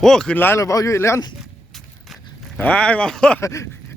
โอ้ขึ้นหลายแล้วเบาอยู่อีกแล้วหายเบา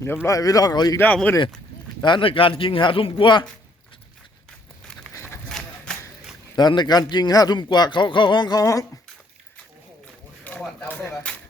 เรียบร้อยพี่น้องเอาอีกแล้วมื้อนี่สถานการณ์จริงหาทุ่มกว่าสถานการณ์จริงห้าทุ่มกว่าเขาเข้าห้องเข้าห้อง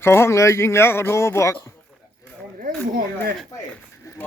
เข้าห้องเลยยิงแล้วเขาโทรมาบอก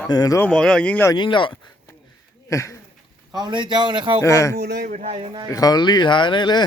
เออโทรมาบอกแล้วยิงแล้วยิงแล้วเข้าเลยเจ้านะเข้าเออก้อนมูเลยไปถ่ายยังไงเขารีถ่ายได้เลย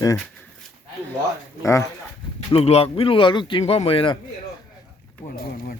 เอออะลูกหลอกวิลูกหลอกลูกจริงพ่อเมย์นะอ้วนอ้วนอ้วน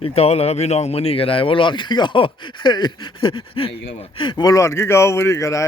พี่เก่าเหรอครับพี่น้องมื้อนี้ก็ได้บ่รอดคือเก่าอีกแล้วบ่บ่รอดคือเก่ามื้อนี้ก็ได้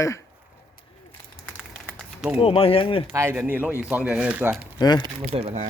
ลงโอ้มาแฮงเลยไทยเดี๋ยวนี้ลงอีกสองเดือนเลยตัวเอ้ยไม่ใช่ปัญหา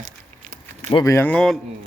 บ่เป็นหยังโงดอืม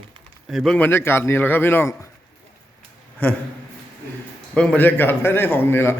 ให้เบิ่งบรรยากาศนี่แหละครับพี่น้องเบิ่งบรรยากาศภายในห้องนี่ล่ะ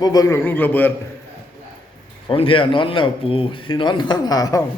บ่เบิ่งลูกลูกระเบิด ของแท้นอนแล้วปูที่นอนนอนหาห้อง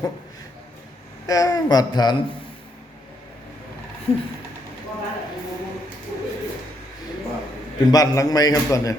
เอ้ยมาตรฐานเป็นบ้านหลังใหม่ครับตอนเนี้ย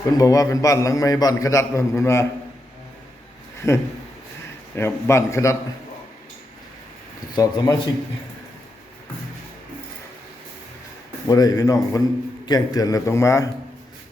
เพิ่นบอกว่าเป็นบ้านหลังใหม่บ้านขดัดเพิ่นเพิ่นว่านะครับบ้านขดัด สอบสมาชิกบ่ได้พี่น้องเพิ่นแจ้งเตือนแล้วต้องมา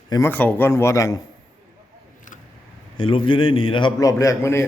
ให้มาเข้าก่อนวอดัง ให้ลบอยู่ได้หนีนะครับ รอบแรกมื้อนี้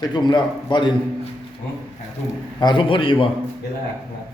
จะกลุ่มแล้วบ่ดินหาทุ่มหาทุ่มพอดีบ่เวลาครับ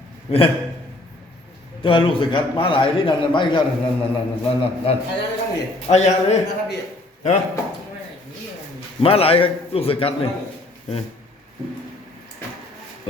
แต่ว่าลูกสกัดมาหลายที่นั่นน่ะมาอีกแล้วนั่นนั่นนั่นนั่นนั่นนั่นนั่นไอ้ยังไม่ต้องดิอายะเลยนะครับพี่ฮะมาหลายครับลูกสกัดนี่เออ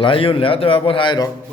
หลายอยุ่นนแหล้วแต่ว่าบ่ทายดอกก็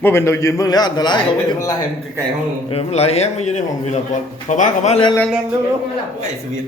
เป็นยืนเบื้องหลังบ่เป็นดอกยืนเบิ่งแล้วอันตรายเขาไม่บ่อถึยู่งมันลายมันไก่ห้องเออมันไหลแห้งมันอยู่ในห้องวีละปอนเข้ามาเข้ามาเร็วเร็วเร็วเร็วเร็วไก่สวิต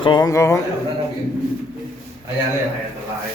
เข้าห้องเข้าห้องไอ้ยังเลยอันตราย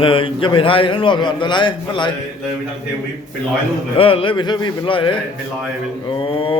เลยจะไปไทยทั้งนอกก่อนอันตรายมันไหลเลยเลยไปทางเทวิปเป็นร้อยลูกเลยเออเลยไปเท่าพี่เป็นร้อยเลยเป็นรอยเป็นโอ้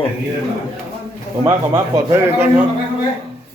อย่างนี้เลยเข้ามาเข้ามาปลอดภัยก่อนครับ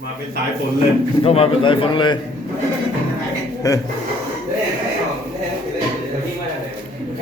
มาเป็นสายฝนเลยเข้ามาเป็นสายฝนเลยเออ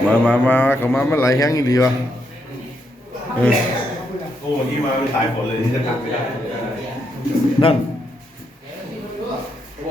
มามามาเข้ามามันไหลแห้งอีหลีวะเออโอ้ที่มาเป็นสายฝนเลยนี่จะตัดไม่ได้นั่น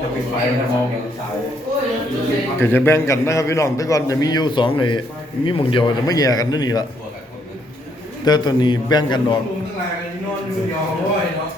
จะปิดไฟนะมองเห็นสาวก็จะแบ่งกันนะครับพี่น้องแต่ก่อนจะมีอยู่สองเลยมีหมองเดียวแต่ไม่แยกกันนั่นนี่ละแต่ตัวนี้แบ่งกันออกลุงทั้งหลายกันที่นอนยอมด้วยเนาะ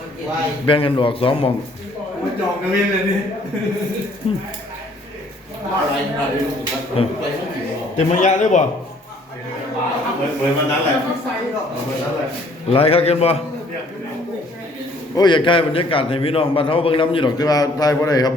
แบ่งกันออกสองหมองมาจองกันเว้นเลยนี่ เต็มระยะเลยบ่เหมือนเหมือนวันนั้นแหละเหมือนนั้นแหละหลายคักกันบ่โอ้ยอยากถ่ายบรรยากาศให้พี่น้องบ้านเฮาเบิ่งน้ำอยู่ดอกแต่ว่าถ่ายบ่ได้ครับ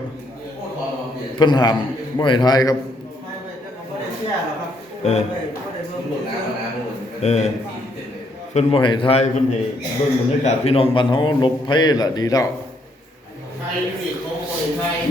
เพิ่นห้ามบ่ให้ถ่ายครับ เออ เออเพิ่นบ่ให้ถ่ายเพิ่นให้เบิ่งบรรยากาศพี่น้องบ้านเฮาลบภัยล่ะดีแล้ว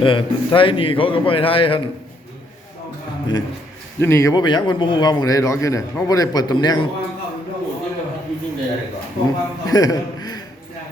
เออไทยนี่เขาก็บ่ให้ถ่ายหั่น อออยู่นี่ก็บ่เป็นหยังเพิ่นบ่ฮู้ว่าหม้องใดดอกอยู่เนี่ยเฮาบ่ได้เปิดตำแหน่ง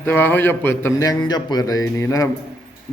แต่ว่าเขาจะเปิดตำแหน่งจะเปิดไอ้นี่นะครับ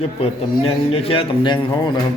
จะเปิดตำแหน่งจะแชร์ตำแหน่งเขานะครับ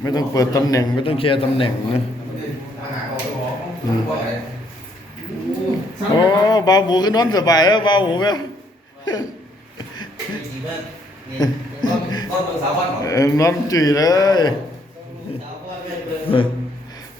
ไม่ต้องเปิดตำแหน่ง ไม่ต้องแชร์ตำแหน่งนะอืมโอ้บาวหูก็นอนสบายแล้วบาวหูไหมก็เป็นสาวบ้านหรอเออนอนจุยเลย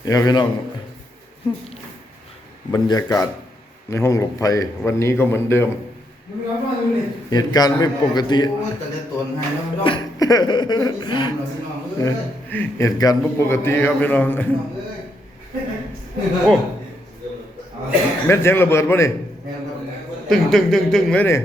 เดี๋ยวพี่น้อง บรรยากาศในห้องหลบภัย วันนี้ก็เหมือนเดิม เหตุการณ์ไม่ปกติแต่ละตนให้น้องน้องอีสานเราพี่น้องเอ้ยเหตุการณ์ไม่ปกติครับพี่น้องน้องเอ้ยโอ้เม็ดเสียงระเบิดป่ะนี่แม่ครับตึ้งตึ้งตึ้งตึ้งเลยนี่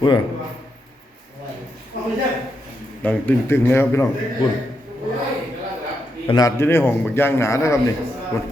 พูด ดังตึ้งตึ้งเลยครับพี่น้องพูดขนาดอยู่ในห้องบักย่างหนานะครับนี่พูด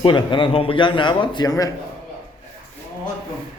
พูดอะขนาดห้องบักย่างหนาว่าเสียงไหม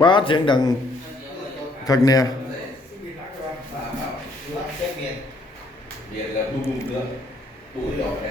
ว่าเสียงดังคักแน่เรียนแล้วตู้เนื้อตู้ที่ออกไหน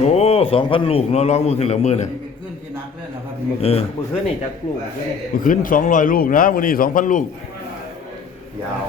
โอ้สองพันลูกเนาะร้องมือขึ้นแล้วมือเนี่ยเป็นขึ้นที่นักเลยนะครับเออมือขึ้นนี่จากกลุ่มเมื่อคืนสองร้อยลูกนะวันนี้สองพันลูก ยาว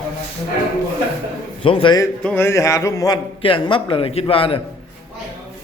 สงสัยสงสัยสิหาทุ่มฮอดแกล้งมับแล้วนะคิดว่าเนี่ย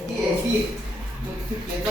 ที่ไอ้ที่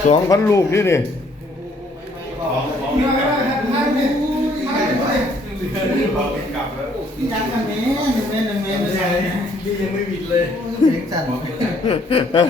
สองพันลูกนี่นี่ของของกลับแล้วพี่จังกันแม่หนึ่งเมตรหนึ่งเมตรเลยพี่ยังไม่บิดเลยโอ้ยเสียงสั่น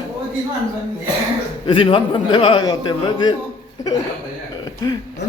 โอ้ยที่นอนมันเนี่ยไอ้สินวันมันได้มาเอาเต็มเลยสิ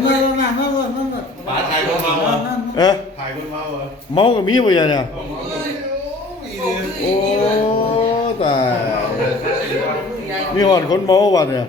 เมื่อวันนั้นเมื่อวันนั้นป๋าถ่ายคนเมาเหรอเอ๊ะถ่ายคนเมาเหรอเมาก็มีบ่ยังเนี่ยโอ้ตายมีหอดคนเมาว่ะเนี่ย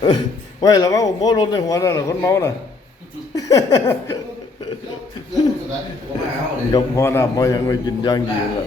เฮ้ยไว้แล้วว่าโมลนในหัวนั่นแหละคนเมาน่ะกับหัวหน้ามายังไม่กินย่างดีนั่นแหละ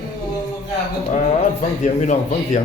ฟังเสียงพี่น้องฟังเสียง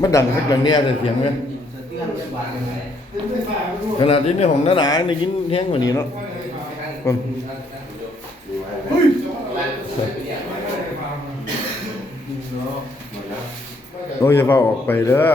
มันดังสักดังแน่แต่เสียงเนี่ย ขนาดที่ในห้องหนาๆนี่ยินแห้งกว่านี้เนาะคนโอ้ยอย่าเฝ้าออกไปเด้อ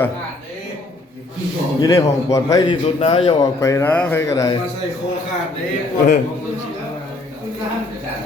อยู่ในห้องปลอดภัยที่สุดนะ อย่าออกไปนะใครก็ได้มาใส่โคขาดเด้เออ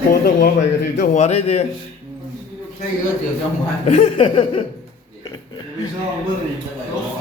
โคตรหัวไปก็ถึงตัวหัวได้ดิใช่ก็เจียวจังหวะชอบเบิ่งโคขาด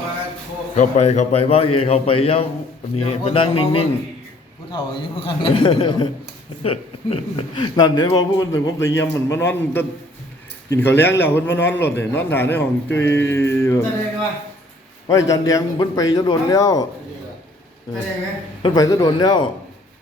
โค เข้าไปเข้าไปว่าเอเข้าไปเย้านี่ไปนั่งนิ่งๆผู้เฒ่าอายุข้างนั้นนั่นเดี๋ยวพอพูดถึงผมแต่เยี่ยมมันมานอนต้นกินข้าวเลี้ยงแล้วเพิ่นมานอนรถเนี่ยนอนหาในห้องจุยแบบแสดงว่าไว้จันแดงเพิ่นไปจะโดนแล้วเอแสอดงไหมเพิ่นไปจะโดนแล้ว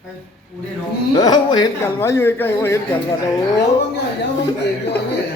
ไอ้อูได้น้องเออบ่เห็นกันว่าอยู่ใกล้ๆบ่เห็นกันว่าโอ้เดี๋ยวเนี่ยเดี๋ยวมันเกิดด้วยเนี่ย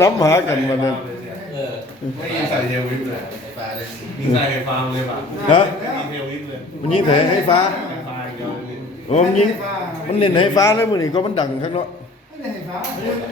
น้ำหากันมาเนี่ย ไม่ยิงใส่เทลวิปเลยยิงใส่ไฟฟ้าเลยป่ะฮะยิงเทลวิปเลยมันยิงแผลให้ฟ้าไฟฟ้าเดียวเลยโอ้มันยิงมันเล่นให้ฟ้าแล้วมื้อนี้ก็มันดังคักเนาะไม่ได้ไฟฟ้า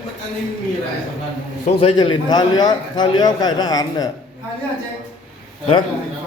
มันอันนี้มีอะไรสำคัญสงสัยจะเล่นท่าเรือท่าเรือค่ายทหารเนี่ยพาเรือเจ๊ฮะ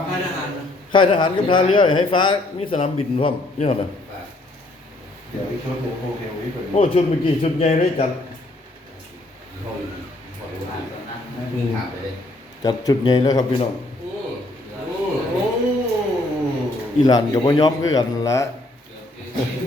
พาทหารค่ายทหารกับท่าเรือให้ฟ้ามีสนามบินพร้อมนี่เหรอเดี๋ยวชุดโคเทลวิปเลยโอ้ชุดเมื่อกี้ชุดใหญ่เลยจัด จัดชุดใหญ่แล้วครับพี่น้องอีหลานกับบ่ยอมคือกันนั่นละ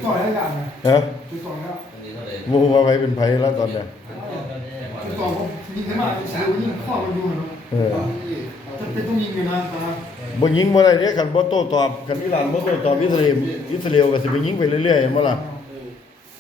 ต่อยแล้วกันนะฮะคือต่อยแล้วบ่ฮู้ว่าไผเป็นไผแล้วตอนเนี้ยคือต่อยผมยิงขึ้นมาเสียวยิงข้อมันอยู่เนาะเออจะเป็นต้องยิงอยู่นะตาบ่ยิงบ่ได้เด้คันบ่โต้ตอบคันอีหลานบ่โต้ตอบอิสราเอลอิสราเอลก็สิไปยิงไปเรื่อยๆบ่ล่ะ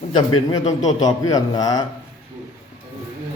มันจำเป็นมันก็ต้องโต้ตอบคือกันล่ะ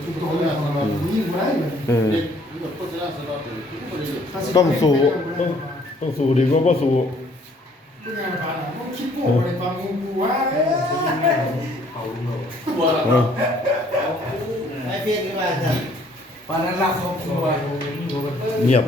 คือต่อยแล้วยิงไว้ เออ ต้องสู้ ต้องต้องสู้ดีกว่าบ่สู้เป็นไงมาตาต้องคิดโก้ในฟังกูว่าเออไอ้เพี้ยนนี่ว่าจะปานั้นรักครอบครัวเงียบ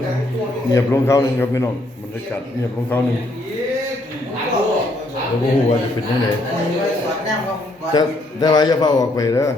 เงียบลงเขาหนึงครับพี่น้องบรรยากาศเงียบลงเขาหนึงแล้วบ่ฮู้ว่าจะเป็นจังไดอันนี้ไว้สอดแนมของแต่แต่ว่าอย่าเฝ้าออกไปเด้อ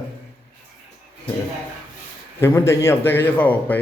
ถึงมันจะเงียบแต่ก็จะเฝ้าออกไป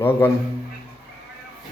รอก่อน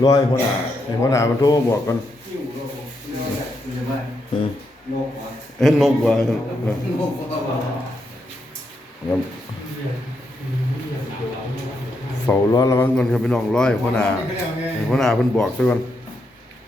รอให้หัวหน้าให้หัวหน้ามันโทรมาบอกก่อนเออเอ้ยนกว่าเออครับเฝ้ารอระวังก่อนครับพี่น้องรอให้หัวหน้าให้หัวหน้าเพิ่นบอกซะก่อน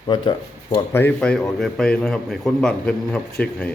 ว่าจะปลอดภัยไปออกได้ไปนะครับ ให้คนบ้านเพิ่นนะครับเช็คให้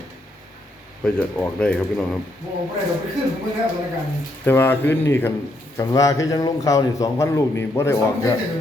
ไปจะออกได้ครับพี่น้องครับ โอ้ไม่ได้เราไปขึ้นผมไม่ได้ตอนกันแต่ว่าคืนนี้กันกันว่าคือยังลงข่าวนี่2,000ลูกนี่บ่ได้ออกแค่ก็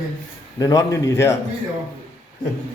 ได้นอนอยู่นี่แท้วิดีโอ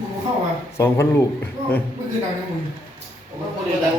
มึงเข้ามา2,000ลูกก็ไม่คือดังนะมึงมันคนดัง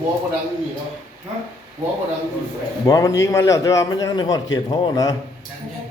หัวคนดังนี่เนาะนะหัวคนดังนี่บ่มันยิงมาแล้วแต่ว่ามันยังในฮอดเขตเฮานะ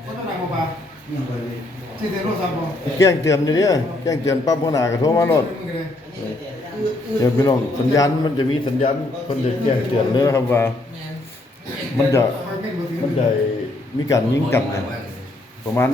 เขาต้องดังมาปะที่เทโรซัมบอแจ้งเตือนอยู่เด้แจ้งเตือนปั๊บหัวหน้าก็โทรมาโลด เดี๋ยวพี่น้องสัญญาณมันจะมีสัญญาณเพิ่นจะแจ้งเตือนเลยนะครับว่า มันจะมันจะมีการยิงกันนะประมาณ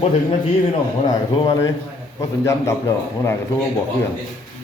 บ่ถึงนาทีพี่น้องหัวหน้าก็โทรมาเลยเพราะสัญญาณดับแล้วหัวหน้าก็โทรมาบอกเพื่อน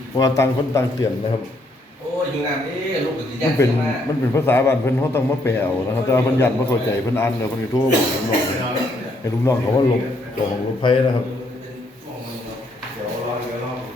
เพราะว่าต่างคนต่างเตือนนะครับโอ้ยูนันนี้ลูกกับจีมันเป็นมันเป็นภาษาบ้านเพิ่นเขาต้องมาแปลนะครับแต่ว่าเพิ่นยันบ่เข้าใจเพิ่นอ่านแล้วเพิ่นก็โทรบอกลูกน้องให้ลูกน้องเขาว่าหลบเจ้าของรถไฟนะครับ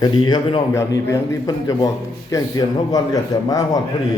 ก็ดีครับพี่น้องแบบนี้เป็นอย่างที่เพิ่นจะบอกแจ้งเตือนเขาก่อนก็จะมาฮอดพอดี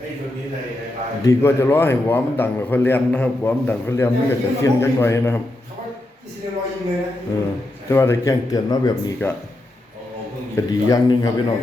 ไอ้ชุดนี้ในไอ้ปลาดีกว่าจะรอให้หัวมันดังแล้วค่อยเลียนนะครับหัวมันดังค่อยเลียนมันก็จะเสียงจักหน่อยนะครับเขาว่าที่ซีเรียลยิงเลยนะเออแต่ว่าถ้แจ้งเตือนมาแบบนี้ก็ก็ดีอย่างหนึงครับพี่น้อง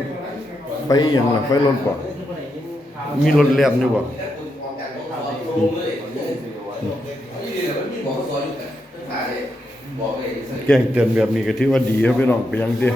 ไปอหย่างล่ะไปรถบ่มีรถเลียนอยู่บ่ลงเลยนี่เดี๋ยวมันมีบอกซอยอยู่แต่ไม่ผ่านเลยบอกไอ้ใส่แจ้งเตือนแบบนี้ก็ถือว่าดีครับพี่น้องไปยังสิ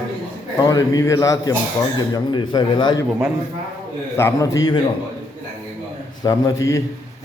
เขาได้มีเวลาเตรียมของเตรียมหยังได้ใช้เวลาอยู่ประมาณสามนาทีไม่นั่งเงินก่อนสามนาที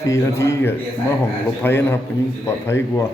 สี่นาทีก็มาห้องหลบภัยนะครับยิ่งปลอดภัยกว่า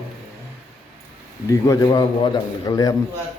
ดีกว่าจะว่าวอดังแล้วก็แลน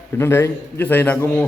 เป็นนั่นเองยิ่ใส่หนักก็มู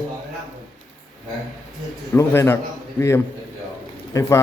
ลงใส่หนักวีเอ็มให้ฟ้า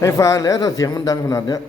ให้ฟ้าแล้วถ้าเสียงมันดังขนาดเนี้ย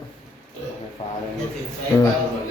ไอ้ฟ้าเลย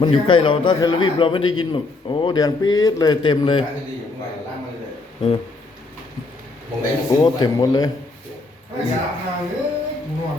มันอยู่ใกล้เราถ้าเทเลวิฟเราไม่ได้ยินหรอกโอ้แดงปี๊ดเลยเต็มเลยฟ้าที่ดีอยู่ข้างในล่างมันเลยเออผมได้โอ้เต็มหมดเลยไม่สามทางเลยนวล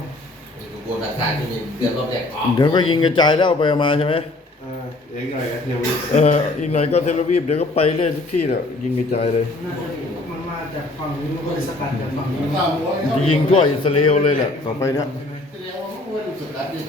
กูกลัวทางซ้ายที่มีเดือนรอบแรกอ๋อเดี๋ยวก็ยิงกระจายแล้วเอาไปเอามาใช่ไหมเออเองอะไรกันเทวิตเอออีกหน่อยก็เทเลวิฟเดี๋ยวก็ไปเรื่อยทุกที่แหละยิงกระจายเลยน่าจะมันมาจากฝั่งนี้มันก็เลยสกัดจากฝั่งนี้สามร้อยจะยิงทั่วอิสราเอลเลยแหละต่อไปเนี้ยแสดงว่ามันเป็นสุดยอดดิ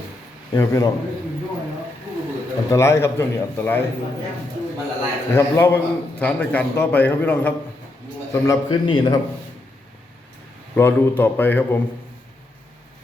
เนี่ยพี่น้อง อันตรายครับช่วงนี้อันตรายนะครับเราเป็นสถานการณ์ต่อไปครับพี่น้องครับสำหรับคืนนี้นะครับ รอดูต่อไปครับผม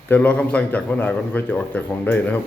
แต่รอคำสั่งจากหัวหน้าก่อนก็จะออกจากของได้นะครับ